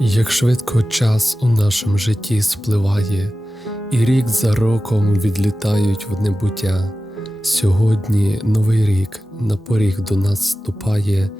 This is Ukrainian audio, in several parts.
Як швидко час у нашому житті спливає, і рік за роком відлітають в небуття. Сьогодні новий рік на поріг до нас ступає.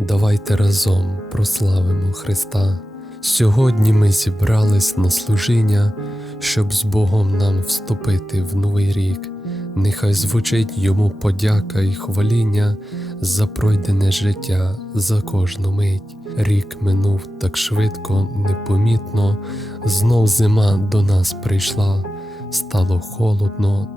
Давайте разом прославимо Христа. Сьогодні ми зібрались на служіння, щоб з Богом нам вступити в новий рік. Нехай звучить йому подяка і хваління за пройдене життя, за кожну мить. Рік минув так швидко, непомітно, знов зима до нас прийшла. Стало холодно,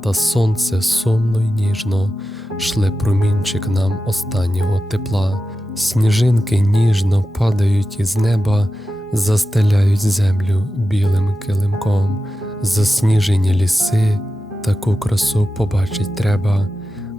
та сонце сумно й ніжно, шле промінчик нам останнього тепла. Сніжинки ніжно падають із неба, застеляють землю білим килимком, засніжені ліси, таку красу побачить треба,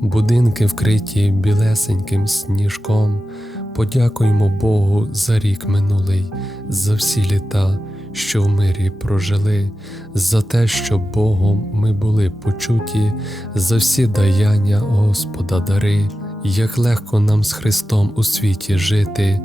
будинки вкриті білесеньким сніжком. Подякуймо Богу за рік минулий, за всі літа, що в мирі прожили, за те, що Богом ми були почуті, за всі даяння Господа дари, як легко нам з Христом у світі жити,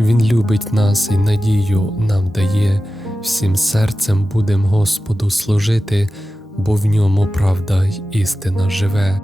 Він любить нас і надію нам дає, всім серцем будем Господу служити, бо в ньому правда й істина живе.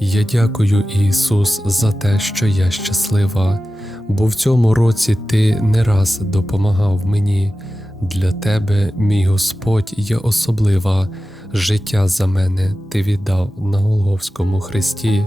Я дякую, Ісус, за те, що я щаслива, бо в цьому році Ти не раз допомагав мені. Для Тебе, мій Господь, я особлива, життя за мене Ти віддав на Голговському хресті.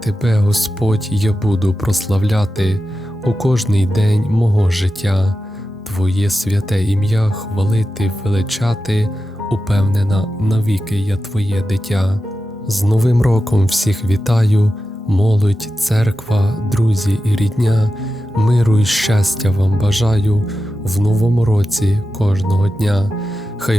Тебе, Господь, я буду прославляти у кожний день мого життя, Твоє святе ім'я хвалити, величати, упевнена, навіки я Твоє дитя. З Новим роком всіх вітаю, молодь, церква, друзі і рідня, миру і щастя вам бажаю в новому році кожного дня. Хай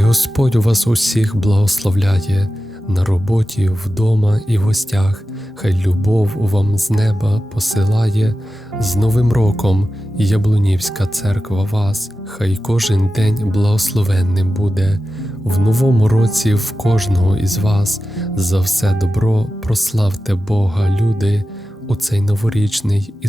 Господь вас усіх благословляє на роботі, вдома і в гостях, хай любов вам з неба посилає, з Новим роком Яблунівська церква вас, хай кожен день благословенним буде. В новому році в кожного із вас за все добро прославте Бога, люди, у цей новорічний і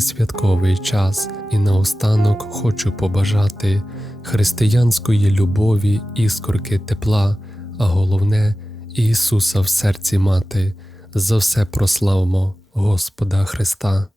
святковий час, і наостанок хочу побажати християнської любові, іскорки тепла, а головне Ісуса в серці мати. За все прославмо Господа Христа.